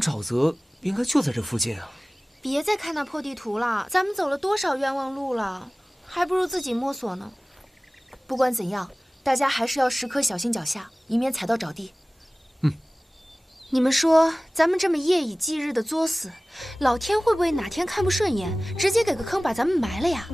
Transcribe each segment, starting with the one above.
沼泽应该就在这附近啊！别再看那破地图了，咱们走了多少冤枉路了，还不如自己摸索呢。不管怎样，大家还是要时刻小心脚下，以免踩到沼地。嗯。你们说，咱们这么夜以继日的作死，老天会不会哪天看不顺眼，直接给个坑把咱们埋了呀？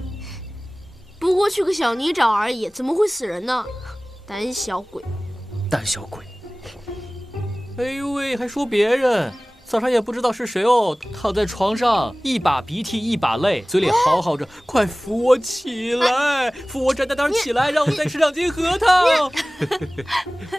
不过去个小泥沼而已，怎么会死人呢？胆小鬼！胆小鬼！哎呦喂，还说别人，早上也不知道是谁哦，躺在床上，一把鼻涕一把泪，嘴里嚎嚎着：“快扶我起来，扶我站在那儿起来，让我再吃两斤核桃。”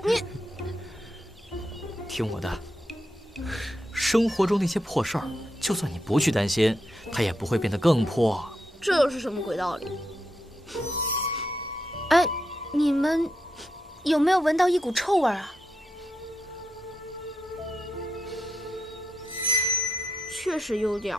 你，听我的，生活中那些破事儿，就算你不去担心，它也不会变得更破。这又是什么鬼道理？哎，你们有没有闻到一股臭味啊？确实有点。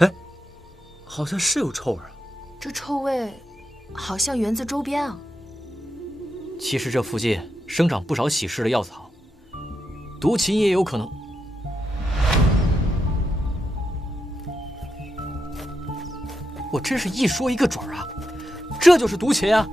哎，好像是有臭味啊。这臭味好像源自周边啊。其实这附近生长不少喜事的药草，毒芹也有可能。我真是一说一个准儿啊！这就是毒芹啊！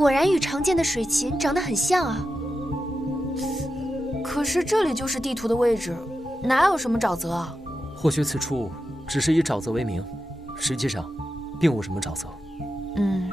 果然与常见的水禽长得很像啊。可是这里就是地图的位置，哪有什么沼泽啊？或许此处只是以沼泽为名，实际上并无什么沼泽。嗯。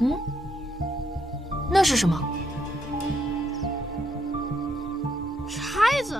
嗯？那是什么？钗子。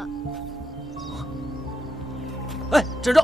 哎，站住！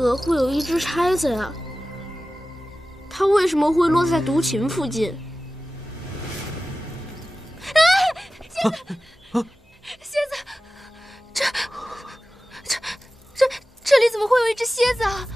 何会有一只钗子呀？它为什么会落在毒琴附近？哎，蝎子，蝎子，这、这、这、这里怎么会有一只蝎子啊？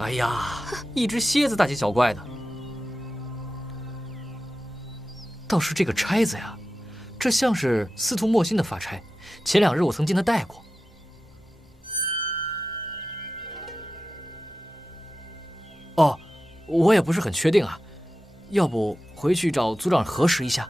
哎呀，一只蝎子大惊小怪的。倒是这个钗子呀，这像是司徒莫心的发钗，前两日我曾见他戴过。我也不是很确定啊，要不回去找组长核实一下。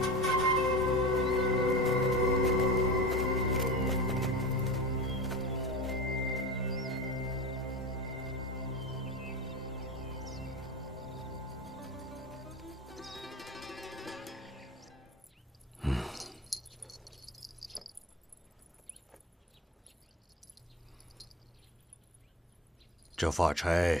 这发钗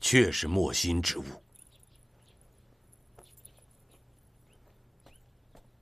确是莫心之物，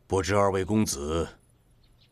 不知二位公子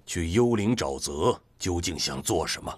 去幽灵沼泽究竟想做什么？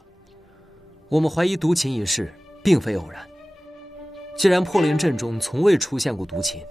我们怀疑毒芹一事并非偶然。既然破林阵中从未出现过毒芹，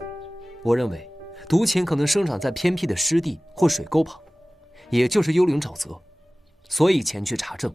我认为毒芹可能生长在偏僻的湿地或水沟旁，也就是幽灵沼泽，所以前去查证，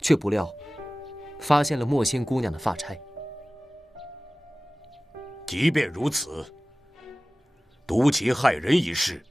却不料。发现了莫心姑娘的发钗。即便如此，毒芹害人一事，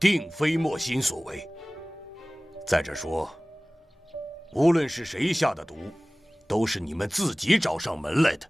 定非莫心所为。再者说，无论是谁下的毒，都是你们自己找上门来的。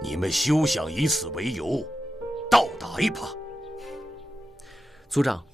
你们休想以此为由，倒打一耙。族长，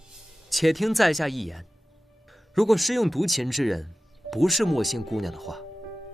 且听在下一言：如果施用毒琴之人不是莫心姑娘的话，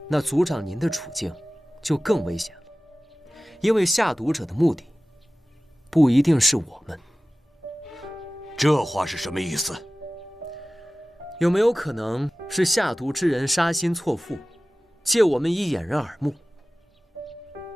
那族长您的处境就更危险了，因为下毒者的目的不一定是我们。这话是什么意思？有没有可能是下毒之人杀心错腹，借我们以掩人耳目？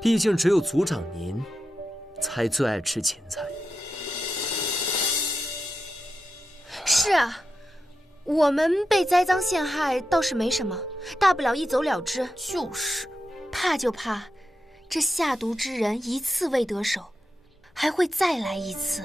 毕竟只有族长您才最爱吃芹菜。是啊。我们被栽赃陷害倒是没什么，大不了一走了之。就是。怕就怕这下毒之人一次未得手还会再来一次。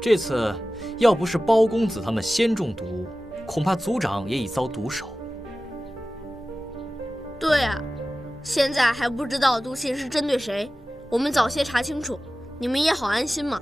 这次要不是包公子他们先中毒恐怕族长也已遭毒手。对啊现在还不知道毒性是针对谁我们早些查清楚你们也好安心嘛。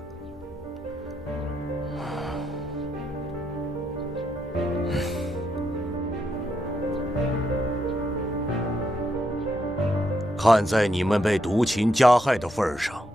看在你们被毒秦加害的份上，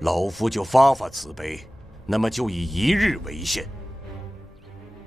老夫就发发慈悲，那么就以一日为限，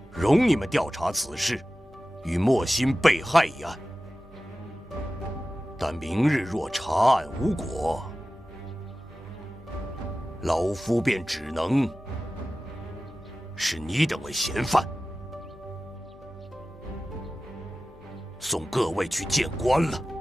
容你们调查此事与莫心被害一案。但明日若查案无果，老夫便只能使你等为嫌犯，送各位去见官了。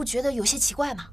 不觉得有些奇怪吗？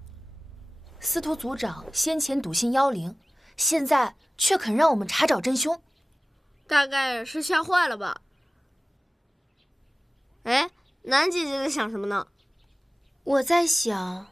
司徒组长先前笃信妖灵，现在却肯让我们查找真凶，大概是吓坏了吧？哎，南姐姐在想什么呢？我在想，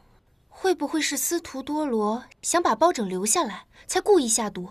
会不会是司徒多罗想把包拯留下来，才故意下毒？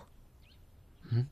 嗯，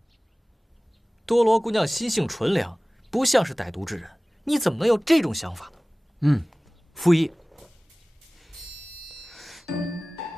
多罗姑娘心性纯良，不像是歹毒之人，你怎么能有这种想法呢？嗯，傅毅。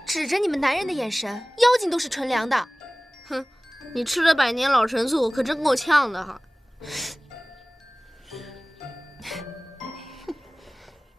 指着你们男人的眼神，妖精都是纯良的。哼，你吃了百年老陈醋，可真够呛的哈。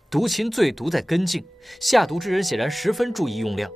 毒禽最毒在根茎，下毒之人显然十分注意用量，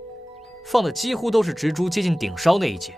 放的几乎都是植株接近顶梢那一节。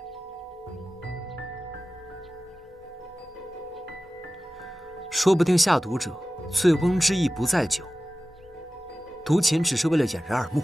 说不定下毒者醉翁之意不在酒，毒禽只是为了掩人耳目。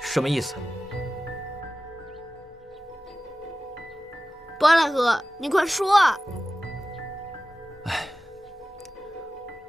什么意思？巴来哥，你快说！哎，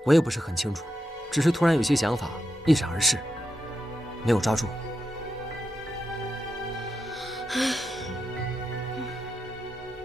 我也不是很清楚，只是突然有些想法一闪而逝，没有抓住。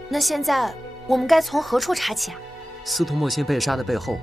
那现在我们该从何处查起啊？司徒莫心被杀的背后，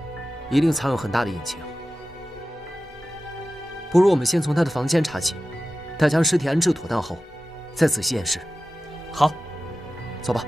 一定藏有很大的隐情。不如我们先从他的房间查起。待将尸体安置妥当后，再仔细验尸。好，走吧。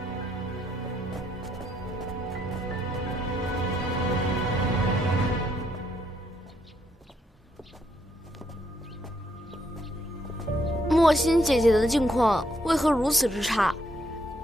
莫心姐姐的境况为何如此之差？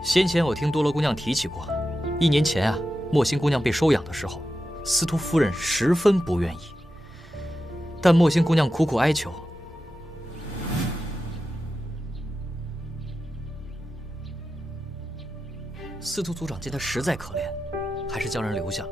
先前我听多罗姑娘提起过，一年前啊，莫心姑娘被收养的时候，司徒夫人十分不愿意，但莫心姑娘苦苦哀求。司徒族长见他实在可怜，还是将人留下。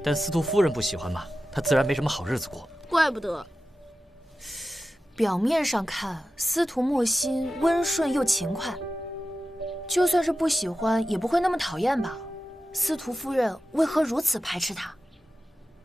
但司徒夫人不喜欢嘛，他自然没什么好日子过。怪不得。表面上看，司徒莫心温顺又勤快，就算是不喜欢，也不会那么讨厌吧？司徒夫人为何如此排斥他？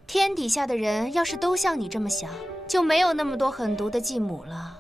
天底下的人要是都像你这么想，就没有那么多狠毒的继母了。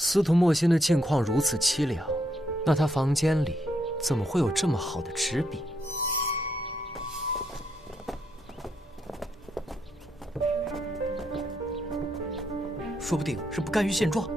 司徒莫心的境况如此凄凉，那他房间里怎么会有这么好的纸笔？说不定是不甘于现状。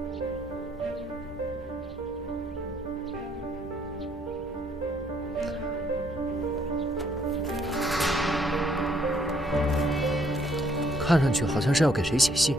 看上去好像是要给谁写信，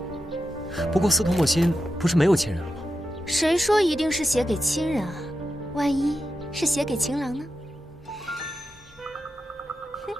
不过司徒莫心不是没有亲人了吗？谁说一定是写给亲人啊？万一是写给情郎呢？哼！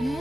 咦，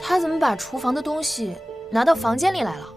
他怎么把厨房的东西拿到房间里来了？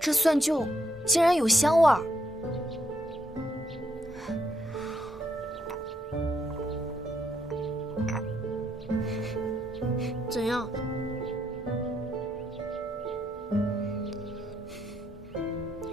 这蒜臼竟然有香味儿！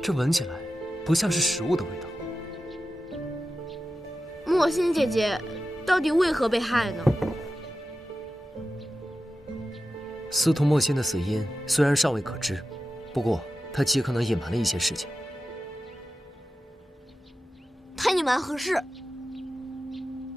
这闻起来不像是食物的味道。莫心姐姐到底为何被害呢？司徒莫心的死因虽然尚未可知，不过他极可能隐瞒了一些事情。他隐瞒何事？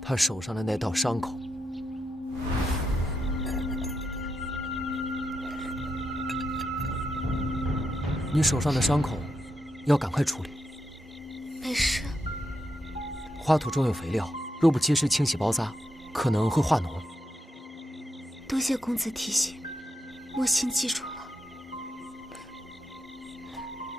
他手上的那道伤口。你手上的伤口，要赶快处理。没事。花土中有肥料，若不及时清洗包扎，可能会化脓。多谢公子提醒，莫心记住了。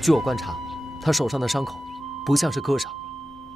据我观察，他手上的伤口不像是割伤，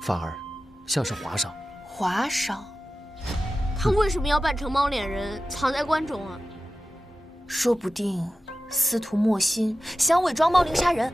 反而像是划伤。划伤。他为什么要扮成猫脸人藏在棺中啊？说不定司徒莫心想伪装猫灵杀人，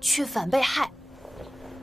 却反被害。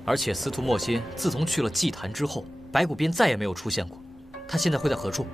而且司徒莫心自从去了祭坛之后，白骨鞭再也没有出现过。他现在会在何处？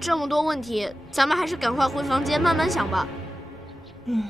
这么多问题，咱们还是赶快回房间慢慢想吧。嗯，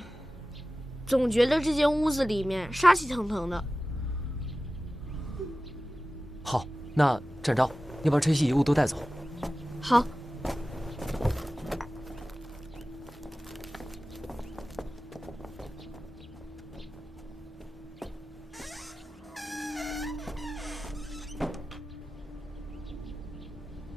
总觉得这间屋子里面杀气腾腾的。好，那。展昭，你把这些遗物都带走。好。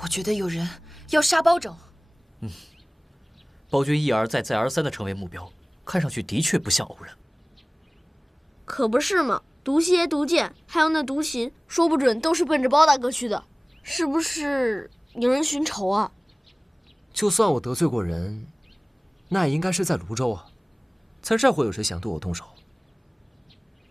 我觉得有人要杀包拯。嗯，包君一而再、再而三的成为目标。看上去的确不像偶然，可不是嘛？毒蝎、毒箭，还有那毒琴，说不准都是奔着包大哥去的，是不是有人寻仇啊？就算我得罪过人，那也应该是在泸州啊，在这会有谁想对我动手？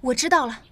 我知道了，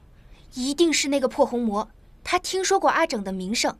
一定是那个破红魔，他听说过阿整的名声，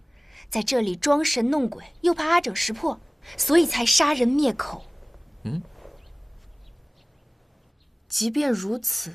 在这里装神弄鬼，又怕阿整识破，所以才杀人灭口。嗯。即便如此，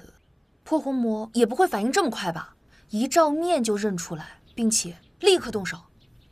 破红魔也不会反应这么快吧？一照面就认出来，并且立刻动手。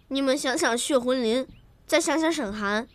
你们想想血魂林，再想想沈寒，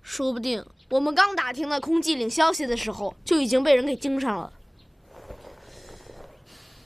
说不定我们刚打听到空寂岭消息的时候，就已经被人给盯上了。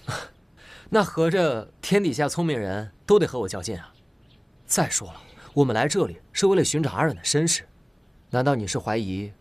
那合着天底下聪明人都得和我较劲啊？再说了，我们来这里是为了寻找阿软的身世，难道你是怀疑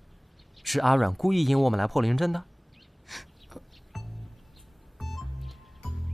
是阿软故意引我们来破灵阵的？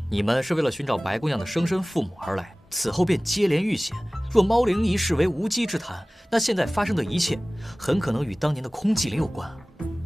你们是为了寻找白姑娘的生身父母而来，此后便接连遇险。若猫灵一事为无稽之谈，那现在发生的一切很可能与当年的空寂灵有关。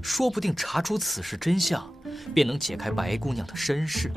说不定查出此事真相，便能解开白姑娘的身世。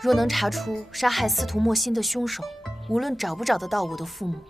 若能查出杀害司徒莫心的凶手，无论找不找得到我的父母，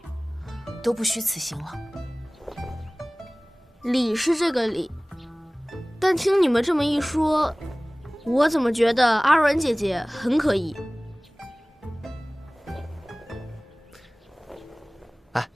都不虚此行了。理是这个理。但听你们这么一说，我怎么觉得阿软姐姐很可疑？哎，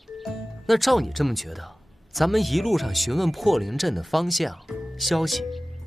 那照你这么觉得，咱们一路上询问破灵镇的方向、消息，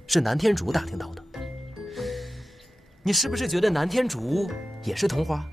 是南天竺打听到的。你是不是觉得南天竺也是同花？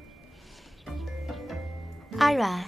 阿软，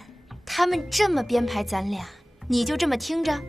他们这么编排咱俩，你就这么听着？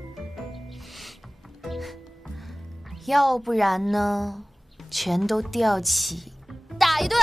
要不然呢？全都吊起，打一顿。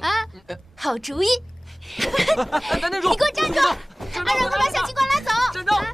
啊，好主意！你给我站住！阿软，快把小警官拉走！站住！啊！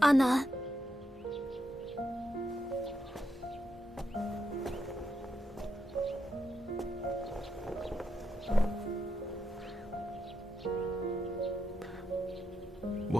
阿南。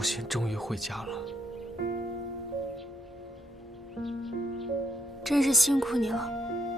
莫心终于回家了，真是辛苦你了。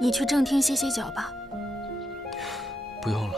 你去正厅歇歇脚吧。不用了，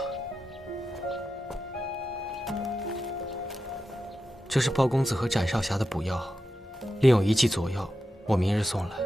这是包公子和展少侠的补药，另有一剂佐药，我明日送来，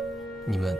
你们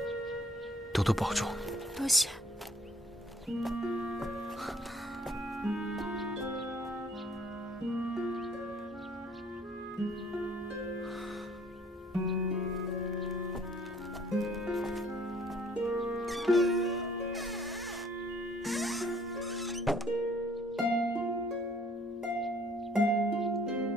多多保重。多谢。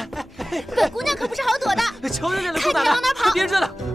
本姑娘可不是好躲的，求求你了，看你往哪跑别追了！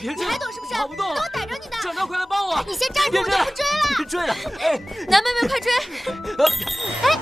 别追了！你还躲是不是？跑不动了等我逮着你的！长长，快来帮我！你先站住，我就不追了。别追了！哎，南妹妹快追！哎，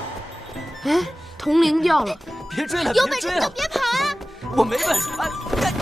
哎铜铃掉了。别追了！有本事你就别跑啊！我没本事！哎，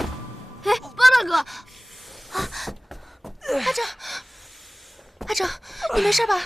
哎，包大哥，阿正，阿正，你没事吧？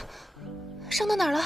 伤到哪儿了？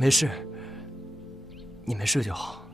没事，你没事就好。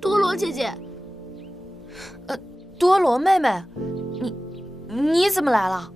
多罗姐姐，呃多罗妹妹，你你怎么来了？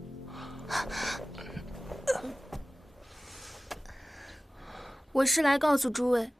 我是来告诉诸位，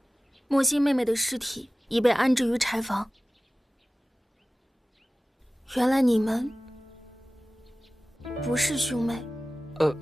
莫心妹妹的尸体已被安置于柴房。原来你们不是兄妹。呃，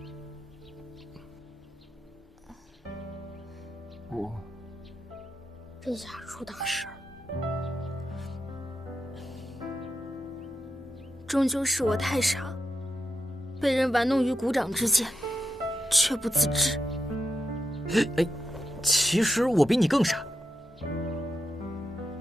我这下出大事儿。终究是我太傻，被人玩弄于股掌之间，却不自知。哎，其实我比你更傻。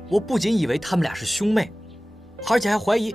我不仅以为他们俩是兄妹，而且还怀疑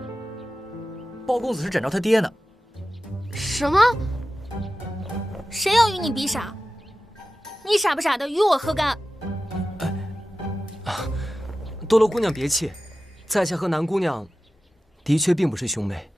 包公子是枕着他爹呢。什么？谁要与你比傻？你傻不傻的与我何干？多罗姑娘别气，在下和南姑娘的确并不是兄妹，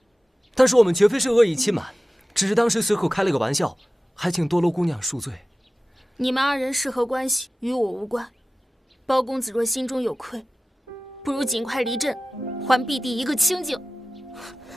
但是我们绝非是恶意欺瞒，只是当时随口开了个玩笑，还请多罗姑娘恕罪。你们二人是何关系，与我无关。包公子若心中有愧，不如尽快离镇，还碧帝一个清净。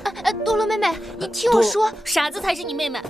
哎哎，多罗妹妹，你听我说，傻子才是你妹妹。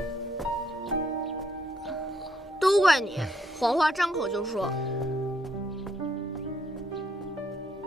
都怪你，谎话张口就说，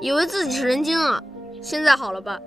以为自己是人精啊！现在好了吧？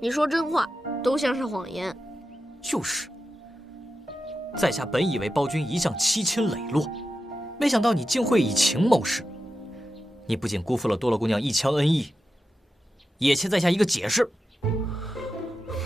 你说真话都像是谎言。就是，在下本以为包君一向七亲磊落，没想到你竟会以情谋事。你不仅辜负了多罗姑娘一腔恩义，也欠在下一个解释。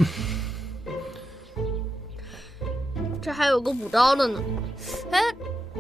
这还有个补刀的呢。哎，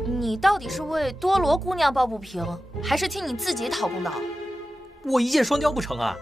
你到底是为多罗姑娘抱不平，还是替你自己讨公道？我一箭双雕不成啊！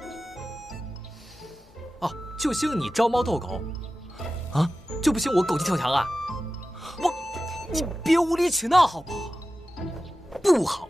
哦，就兴你招猫逗狗，啊，就不兴我狗急跳墙啊？我，你别无理取闹好不好？不好，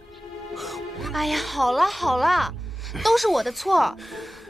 哎呀，好了好了，都是我的错，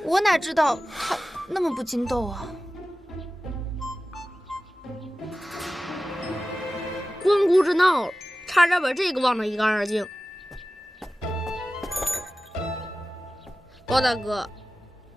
我哪知道他那么不经斗啊！光顾着闹了，差点把这个忘得一干二净。包大哥，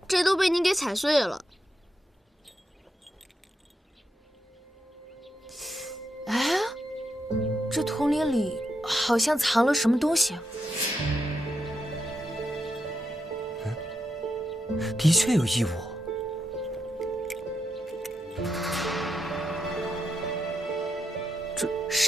这都被你给踩碎了。哎，这铜铃里好像藏了什么东西。啊的确有异物。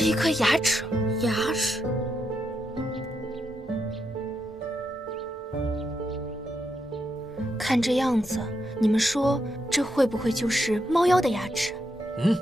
是一颗牙齿。牙齿？看这样子，你们说这会不会就是猫妖的牙齿？嗯，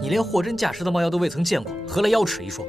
你连货真价实的猫妖都未曾见过，何来妖齿一说？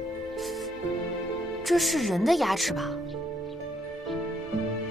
这是人的牙齿吧？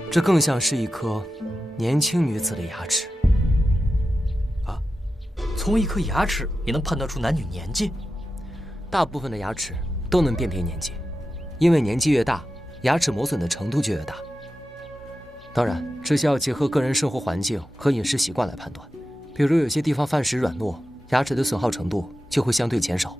这更像是一颗年轻女子的牙齿。啊，从一颗牙齿也能判断出男女年纪？大部分的牙齿都能辨别年纪，因为年纪越大，牙齿磨损的程度就越大。当然，这些要结合个人生活环境和饮食习惯来判断。比如有些地方饭食软糯，牙齿的损耗程度就会相对减少。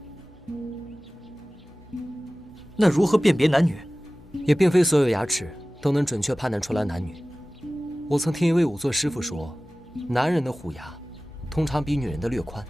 那如何辨别男女？也并非所有牙齿都能准确判断出来男女。我曾听一位仵作师傅说，男人的虎牙通常比女人的略宽，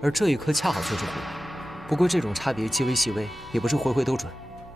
而这一颗恰好就是火。不过这种差别极为细微，也不是回回都准，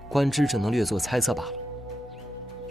观之只能略作猜测罢了。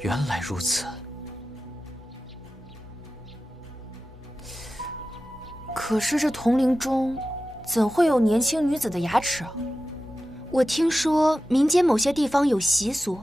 原来如此。可是这铜铃中，怎会有年轻女子的牙齿啊？我听说民间某些地方有习俗，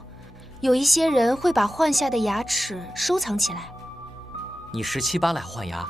有一些人会把换下的牙齿收藏起来。你十七八来换牙？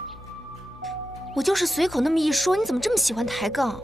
我就是随口那么一说，你怎么这么喜欢抬杠？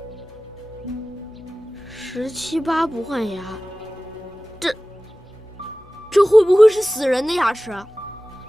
十七八不换牙，这这会不会是死人的牙齿？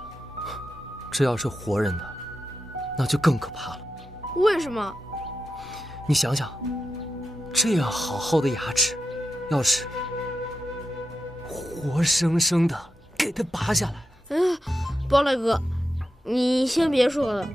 这要是活人的，那就更可怕了。为什么？你想想，这样好好的牙齿，要是活生生的给它拔下来，哎，包大哥，你先别说了。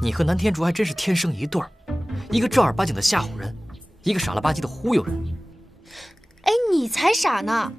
你和南天竺还真是天生一对儿，一个正儿八经的吓唬人，一个傻了吧唧的忽悠人。哎，你才傻呢！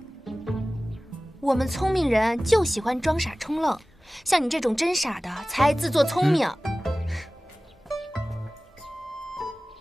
我们聪明人就喜欢装傻充愣。像你这种真傻的，才爱自作聪明。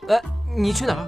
哎，你去哪儿？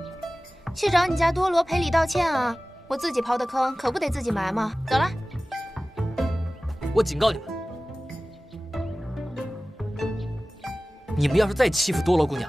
去找你家多罗赔礼道歉啊！我自己刨的坑，可不得自己埋吗？走了。我警告你们，你们要是再欺负多罗姑娘，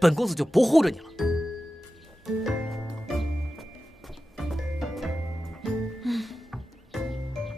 本公子就不护着你了。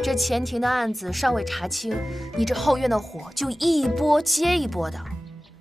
这前庭的案子尚未查清，你这后院的火就一波接一波的。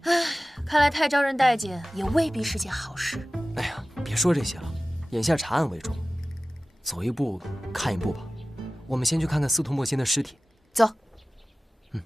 唉，看来太招人待见也未必是件好事。哎呀，别说这些了，眼下查案为重，走一步看一步吧。我们先去看看司徒莫心的尸体。走。嗯。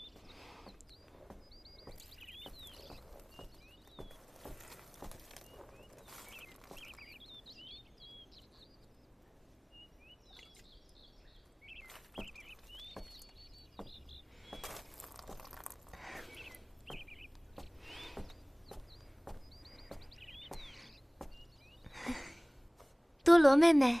多罗妹妹，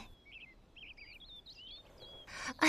哎，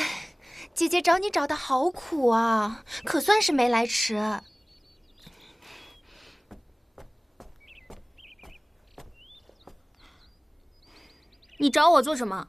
姐姐找你找的好苦啊，可算是没来迟。你找我做什么？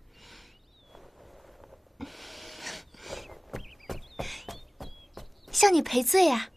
向你赔罪啊！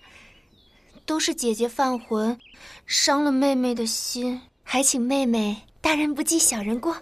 都是姐姐犯浑，伤了妹妹的心，还请妹妹大人不计小人过。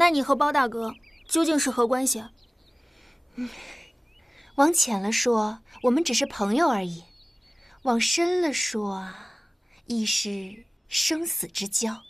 那你和包大哥究竟是何关系？啊往浅了说，我们只是朋友而已；往深了说，亦是生死之交。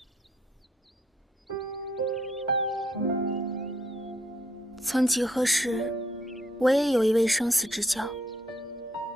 曾几何时，我也有一位生死之交，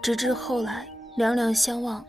直至后来两两相望，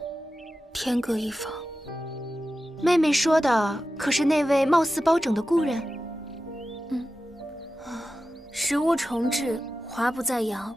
天各一方。妹妹说的可是那位貌似包拯的故人？时无重置，华不再扬。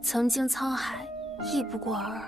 曾经沧海，亦不过尔。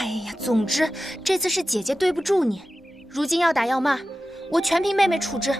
哎呀，总之这次是姐姐对不住你，如今要打要骂，我全凭妹妹处置。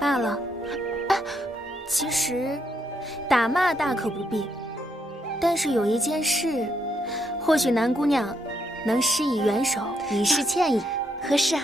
罢了，啊，其实打骂大可不必。但是有一件事，或许南姑娘能施以援手，以示歉意。何事啊？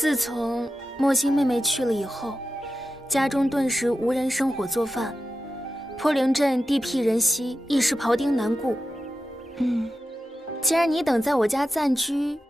自从莫心妹妹去了以后，家中顿时无人生火做饭，坡陵镇地僻人稀，一时庖丁难顾。嗯，既然你等在我家暂居，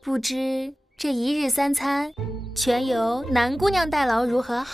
不知这一日三餐全由南姑娘代劳，如何？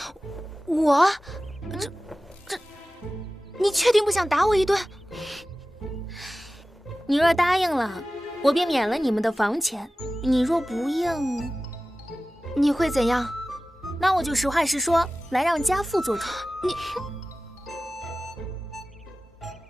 我，这这，你确定不想打我一顿？你若答应了，我便免了你们的房钱；你若不应，你会怎样？那我就实话实说，来让家父做主。你，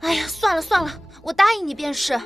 哎呀，算了算了，我答应你便是。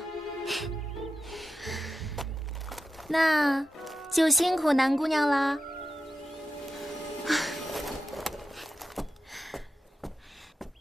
那就辛苦南姑娘啦。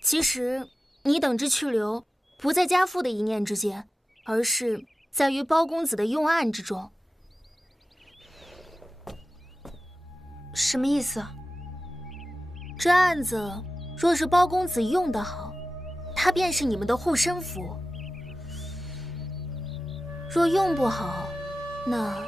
其实，你等之去留，不在家父的一念之间，而是在于包公子的用案之中。什么意思？这案子若是包公子用得好，他便是你们的护身符；若用不好，那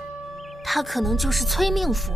他可能就是催命符。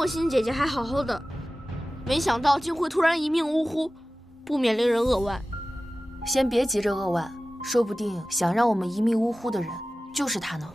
莫心姐姐还好好的，没想到竟会突然一命呜呼，不免令人扼腕。先别急着扼腕，说不定想让我们一命呜呼的人就是他呢。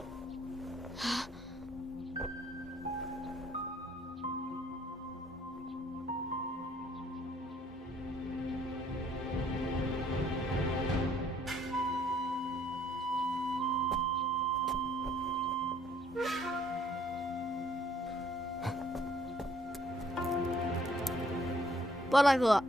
大哥，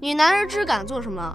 你男人只敢做什么？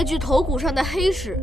那具头骨上的黑石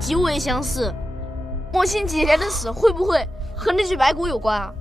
极为相似，莫心姐姐的死会不会和那具白骨有关啊？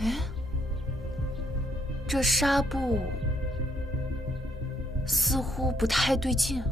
哎，这纱布似乎不太对劲。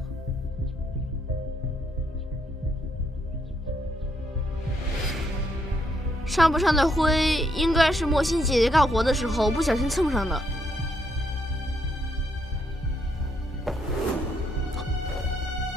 纱布上的灰应该是莫心姐姐干活的时候不小心蹭上的。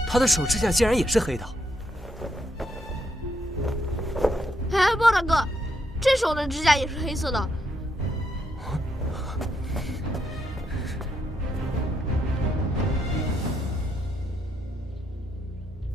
她的手指甲竟然也是黑的！哎，包大哥，这手的指甲也是黑色的。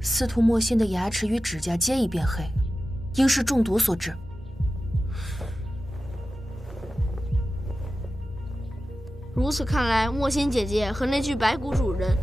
司徒莫心的牙齿与指甲皆已变黑，应是中毒所致。如此看来，莫心姐姐和那具白骨主人，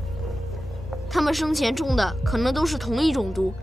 他们生前中的可能都是同一种毒。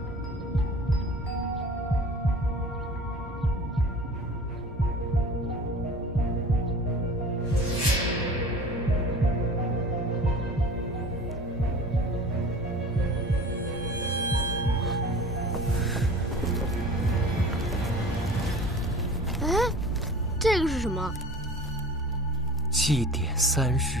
三日，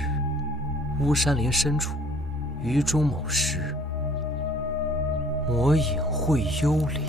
巫山林深处，于中某时，魔影会幽灵。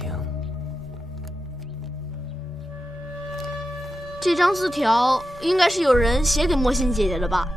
这张字条应该是有人写给莫心姐姐的吧？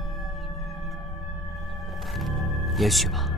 也许吧。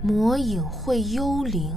魔影会幽灵，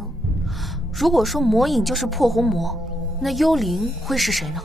如果说魔影就是破红魔。那幽灵会是谁呢？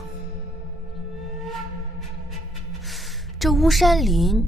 巫山林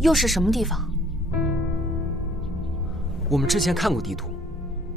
又是什么地方？我们之前看过地图，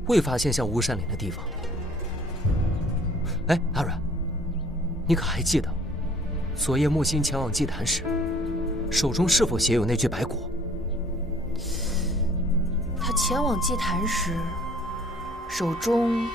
未发现像巫山林的地方。哎，阿软，你可还记得，昨夜木心前往祭坛时，手中是否携有那具白骨？他前往祭坛时，手中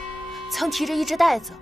曾提着一只袋子。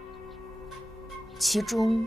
其中，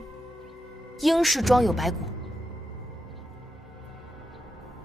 应是装有白骨。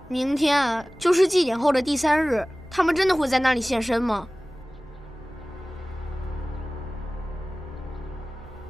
明天啊，就是祭典后的第三日，他们真的会在那里现身吗？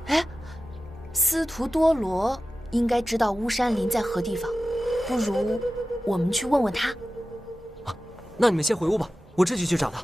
哎，司徒多罗应该知道巫山林在何地方，不如我们去问问他。啊，那你们先回屋吧，我这就去找他。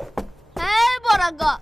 哎，包大哥，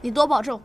你多保重。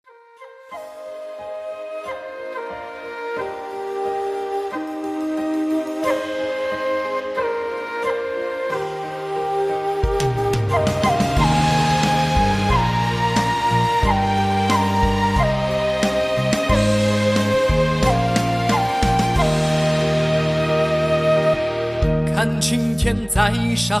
天在上，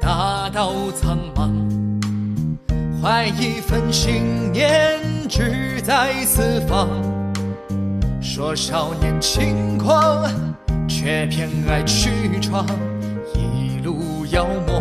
大道苍茫。怀一份信念，志在四方。说少年轻狂，却偏爱去闯。一路妖魔，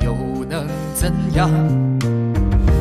又能怎样？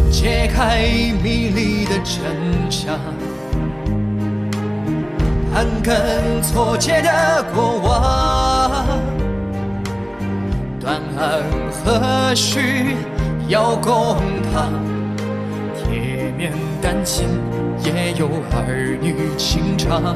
揭开迷离的真相。盘根错节的过往，断案何须要公堂？铁面丹心也有儿女情长。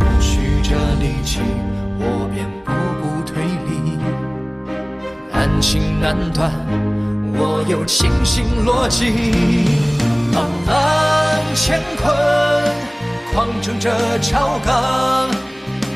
不需着力气，我便步步推理；难情难断，我有清醒逻辑。茫茫乾坤。狂争着朝纲，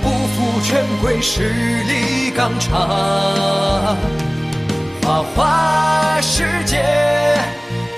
不负权贵势力纲常。花花世界，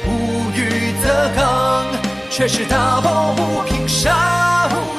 无欲则刚，却是大抱不平少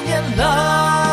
年郎。